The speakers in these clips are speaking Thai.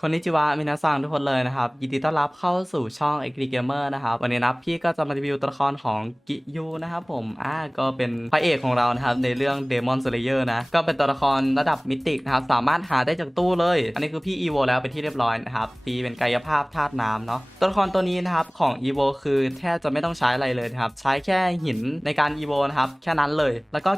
คนนิจิวะมินาซังทุกคนเลยนะครับ ยินดีต้อนรับเข้าสู่ช่อง a g r i Gamer นะครับ วันนี้นะพี่ก็จะมารีวิวตัวละครของกิยูนะครับผมอ่าก็เป็นพระเอกของเรานะครับ ในเรื่อง Demon Slayer นะ ก็เป็นตัวละครระดับมิตินะครับ สามารถหาได้จากตู้เลย อันนี้คือพี่ EVO แล้วเป็นที่เรียบร้อยนะครับตีเป็นกายภาพธาตุน้ำเนาะตัวละครตัวนี้นะครับของ EVO คือแทบจะไม่ต้องใช้อะไรเลยนะครับใช้แค่หินในการ EVO นะครับแค่นั้นเลย แล้วก็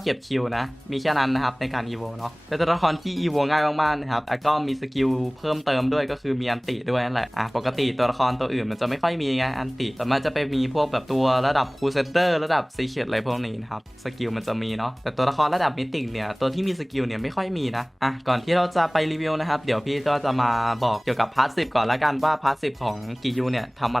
เก็บคิวนะมีแค่นั้นนะครับในการ EVO เนาะเป็นตัวละครที่ EVO ง่ายมากๆนะครับแล้วก็มีสกิลเพิ่มเติมด้วยก็คือมีอันติด้วยนั่นแหละอะปกติตัวละครตัวอื่นมันจะไม่ค่อยมีไงอันติแต่มันจะไปมีพวกแบบตัวระดับคูเซเตอร์ระดับซีเคดอะไรพวกนี้นะครับสกิลมันจะมีเนาะแต่ตัวละครระดับมิติเนี่ยตัวที่มีสกิลเนี่ยไม่ค่อยมีนะอะก่อนที่เราจะไปรีวิวนะครับเดี๋ยวพี่ก็จะมาบอกเกี่ยวกับพาสซีฟก่อนละกันว่าพาสซีฟของกิยูเนี่ยทำอะ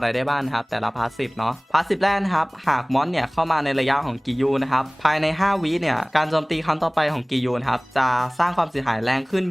ไรได้บ้างครับแต่ละพาสซีฟเนาะพาสซีฟแรกนะครับหากมอนเนี่ยเข้ามาในระยะของกิยูนะครับภายใน 5วิเนี่ยการโจมตีครั้งต่อไปของกิยูนะครับจะสร้างความเสียหายแรงขึ้น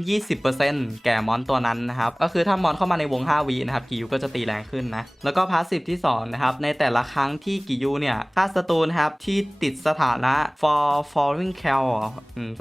20%แก่มอนตัวนั้นนะครับก็็คือถ้ามอนเข้ามาในวง 5 วีนะครับกิยูก็จะตีแรงขึ้นนะ แล้วก็พาสซีฟที่2นะครับในแต่ละครั้งที่กิยูเนี่ยฆ่าศัตรูนะครับที่ติดสถานะ for falling kill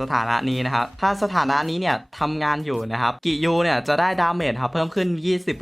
สถานะนี้นะครับถ้าสถานะนี้เนี่ยทำงานอยู่นะครับกิยูเนี่ยจะได้ดาเมจครับเพิ่มขึ้น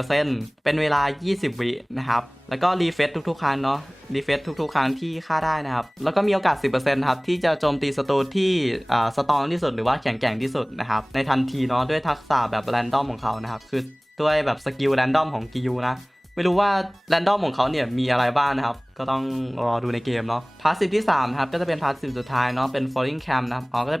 20%เป็นเวลา 20 วินะครับ แล้วก็รีเฟซทุกๆ ครั้งเนาะรีเฟซทุกๆ ครั้งที่ฆ่าได้นะครับ แล้วก็มีโอกาส 10%นะครับ ที่จะโจมตีศัตรูที่อ่าสตรองที่สุดหรือว่าแข็งแกร่งที่สุดนะครับ ในทันทีเนาะด้วยทักษะแบบแรนดอมของเขานะครับ คือด้วยแบบสกิลแรนดอมของกิยูนะ ไม่รู้ว่าแรนดอมของเขาเนี่ยมีอะไรบ้างนะครับ ก็ต้องรอดูในเกมเนาะพาสซีฟที่3ครับก็จะเป็นพาสซีฟสุดท้ายเนาะเป็น falling cam นะครับอ๋อก็จะ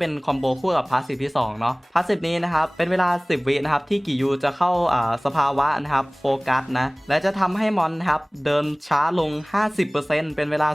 เป็นคอมโบคู่กับพาสซีฟที่2เนาะพาสซีฟนี้นะครับเป็นเวลา 10 วินะครับที่กิยูจะเข้าอ่าสภาวะนะครับโฟกัสนะและจะทำให้มอนนะครับเดินช้าลง 50%เป็นเวลา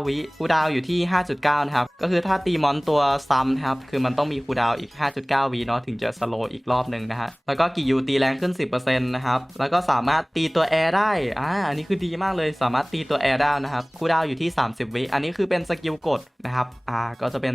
2.9 วิคูดาวอยู่ที่ 5.9 นะครับ ก็คือถ้าตีมอนตัวซ้ำนะครับ คือมันต้องมีคูดาวอีก 5.9 วิเนาะถึงจะสโลอีกรอบหนึ่งนะฮะ แล้วก็กิยูตีแรงขึ้น 10%นะครับ แล้วก็สามารถตีตัวแอร์ได้ อ่า อันนี้คือดีมากเลย สามารถตีตัวแอร์ได้นะครับคูดาวอยู่ที่ 30 วิ อันนี้คือเป็นสกิลกดนะครับ อ่า ก็จะเป็น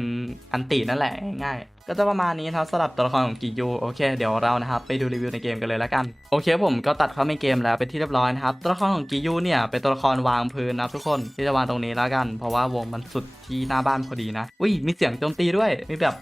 อันตินั่นแหละง่ายก็จะประมาณนี้ครับสำหรับตัวละครของกิยูโอเคเดี๋ยวเรานะครับไปดูรีวิวในเกมกันเลยแล้วกันโอเคผมก็ตัดเข้าในเกมแล้วเป็นที่เรียบร้อยนะครับตัวละครของกิยูเนี่ยเป็นตัวละครวางพื้นนะครับทุกคนที่จะวางตรงนี้แล้วกัน เพราะว่าวงมันสุดที่หน้าบ้านพอดีนะอุ้ยมีเสียงโจมตีด้วยมีแบบ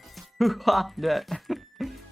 ด้วย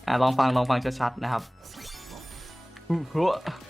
อะลองฟังลองฟังชัดๆนะครับ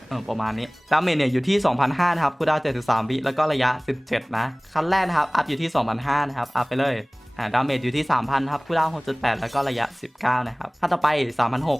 เออประมาณนี้ดาเมจเนี่ยอยู่ที่2,500นะครับคูดาว73 วิแล้วก็ระยะ 17 นะขั้นแรกนะครับอัพอยู่ที่2,500นะครับอัพไปเลยอ่าดาเมจอยู่ที่ 3,000ครับคูดาว6.8 แล้วก็ระยะ 19 นะครับขั้นต่อไป3,600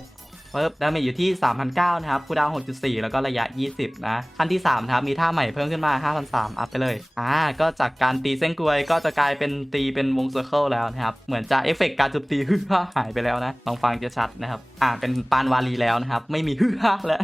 ปึ๊บดาเมจอยู่ที่3,900นะครับคูดาว 6.4 แล้วก็ระยะ 20 นะ ขั้นที่ 3 นะครับ มีท่าใหม่เพิ่มขึ้นมา5,300อัพไปเลย อ่า ก็จากการตีเส้นกลวย ก็จะกลายเป็นตีเป็นวงเซอร์เคิลแล้วนะครับ เหมือนจะเอฟเฟกต์การโจมตีฮึ่าหายไปแล้วนะ ลองฟังจะชัดนะครับ อ่า เป็นปานวาลีแล้วนะครับ ไม่มีฮึ่าแล้ว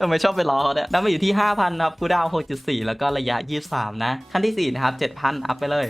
ทำไมชอบไปล้อเขาเนี่ยดาเมจอยู่ที่ 5,000นครับคูดาว 6.4 แล้วก็ระยะ 23 นะ ขั้นที่ 4 นะครับ 7,000 อัพไปเลย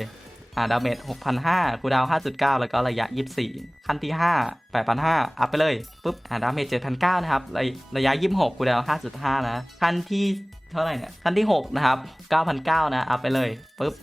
อ่า ดาเมจ6,500คูดาว 5.9 แล้วก็ระยะ 24 ขั้นที่ 5 8,500 อัพไปเลย ปุ๊บ อ่า ดาเมจ7,900 นะครับ ระระยะ 26คูดาว 5.5 นะ ขั้นที่เท่าไหร่เนี่ย ขั้นที่ 6 นะครับ 9,900 นะ อัพไปเลย ปุ๊บ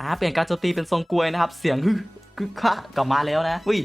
อ่า เปลี่ยนการโจมตีเป็นทรงกลวยนะครับ เสียงฮึคึกคักกลับมาแล้วนะ อุ้ย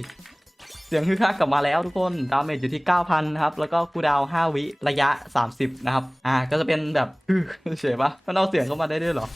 เสียงฮึกคักกลับมาแล้วทุกคน ดาเมจอยู่ที่ 9,000 นะครับ แล้วก็คูดาว5วิระยะ 30 นะครับ อ่า ก็จะเป็นแบบเฉยปะมันเอาเสียงเข้ามาได้ด้วยเหรอ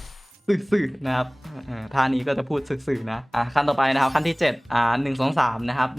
สื่อๆนะครับอ่าท่านี้ก็จะพูดสื่อๆนะ อ่าขั้นต่อไปนะครับขั้นที่ 7 อ่า1 2 3นะครับ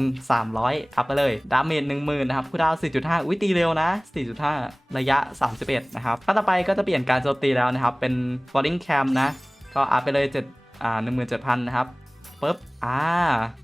12,300อัพไปเลย ดาเมจ10,000นะครับคูดาว4.5อุ้ยตีเร็วนะ4.5ระยะ31นะครับขั้นต่อไปก็จะเปลี่ยนการโจมตีแล้วนะครับ เป็น falling cam นะ ก็อัพไปเลย7อ่า17,000นะครับ ปุ๊บ อ่า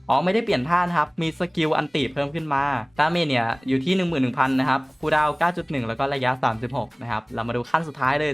อ๋อ ไม่ได้เปลี่ยนท่านะครับ มีสกิลอันติเพิ่มขึ้นมาดาเมจเนี่ยอยู่ที่ 11,000 นะครับคูดาวน์9.1 แล้วก็ระยะ 36 นะครับ เรามาดูขั้นสุดท้ายเลย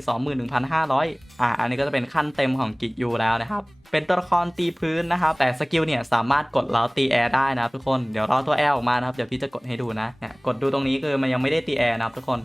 21,500 อ่า อันนี้ก็จะเป็นขั้นเต็มของกิจยูแล้วนะครับ เป็นตัวละครตีพื้นนะครับ แต่สกิลเนี่ยสามารถกดแล้วตีแอร์ได้นะครับทุกคน เดี๋ยวรอตัวแอร์ออกมานะครับ เดี๋ยวพี่จะกดให้ดูนะเนี่ยกดดูตรงนี้คือมันยังไม่ได้ตีแอร์นะครับทุกคน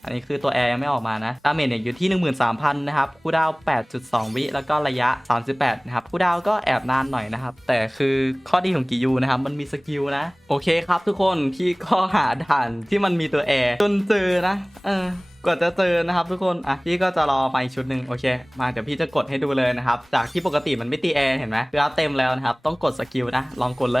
อันนี้คือตัวแอร์ยังไม่ออกมานะดาเมจเนี่ยอยู่ที่ 13,000 นะครับคูดาว 8.2 วิ แล้วก็ระยะ 38 นะครับคูดาวก็แอบนานหน่อยนะครับ แต่คือข้อดีของกิยูนะครับ มันมีสกิลนะ โอเคครับทุกคนพี่ก็หาด่านที่มันมีตัวแอร์จนเจอนะ เออกว่าจะเจอนะครับทุกคน อะพี่ก็จะรอไปชุดหนึ่งโอเค มาเดี๋ยวพี่จะกดให้ดูเลยนะครับ จากที่ปกติมันไม่ตีแอร์เห็นไหมคืออัพเต็มแล้วนะครับ ต้องกดสกิลนะ ลองกดเล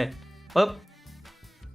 ยปึ๊บ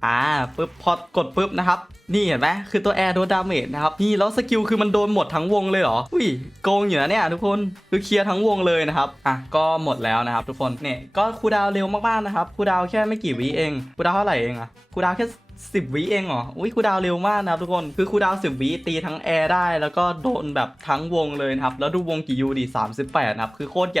อ่าปึ๊บ พอกดปึ๊บนะครับ นี่เห็นไหมคือตัวแอร์โดนดาเมจนะครับนี่แล้วสกิลคือมันโดนหมดทั้งวงเลยเหรออุ้ยโกงอยู่นะเนี่ยทุกคนคือเคลียร์ทั้งวงเลยนะครับอะก็หมดแล้วนะครับ ทุกคนเนี่ยก็คูดาวเร็วมากๆนะครับคูดาวแค่ไม่กี่วิเองคูดาวเท่าไหร่เองอะคูดาวแค่สิบวิเองเหรอ อุ้ยคูดาวเร็วมากนะครับทุกคน คือคูดาวสิบวิตีทั้งแอร์ได้ แล้วก็โดนแบบทั้งวงเลยนะครับ แล้วดูวงกี่ยูดีสามสิบแปดนะครับ คือโคตรให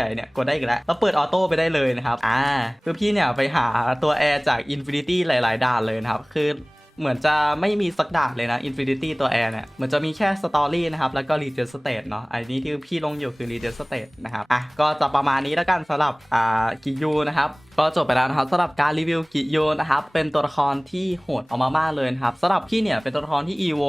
ญ่เนี่ยกดได้อีกแล้ว แล้วเปิดออโต้ไปได้เลยนะครับ อ่า คือพี่เนี่ยไปหาตัวแอร์จาก Infinity หลาย ๆ ด่านเลยนะครับ คือ เหมือนจะไม่มีสักดาบเลยนะ Infinity ตัวแอร์เนี่ยเหมือนจะมีแค่สตอรี่นะครับ แล้วก็ Regen State เนาะอันนี้ที่พี่ลงอยู่คือ Regen State นะครับ อะ ก็จะประมาณนี้แล้วกันสำหรับอ่ากิยูนะครับ ก็จบไปแล้วนะครับสำหรับการรีวิวกิโยนะครับเป็นตัวละครที่โหดออกมามากเลยนะครับสำหรับพี่เนี่ยเป็นตัวละครที่ EVO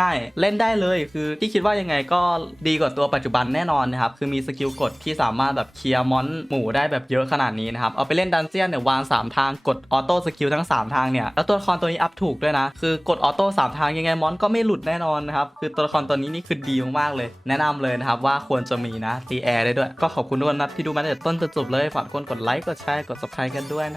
ง่าย เล่นได้เลยคือที่คิดว่ายังไงก็ดีกว่าตัวปัจจุบันแน่นอนนะครับคือมีสกิลกดที่สามารถแบบเคลียร์มอนหมู่ได้แบบเยอะขนาดนี้นะครับเอาไปเล่นดันเจียนเนี่ยวาง 3 ทางกดออโต้สกิลทั้ง 3 ทางเนี่ยแล้วตัวละครตัวนี้อัพถูกด้วยนะคือกดออโต้3ทางยังไงมอนก็ไม่หลุดแน่นอนนะครับคือตัวละครตัวนี้นี่คือดีมากๆเลย แนะนำเลยนะครับว่าควรจะมีนะตีแอร์ได้ด้วยก็ขอบคุณทุกคนนะที่ดูมาตั้งแต่ต้นจนจบเลยฝากคนกดไลค์กดแชร์กด subscribe กันด้วยน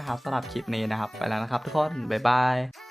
ะครับสำหรับคลิปนี้นะครับ ไปแล้วนะครับทุกคน บ๊ายบาย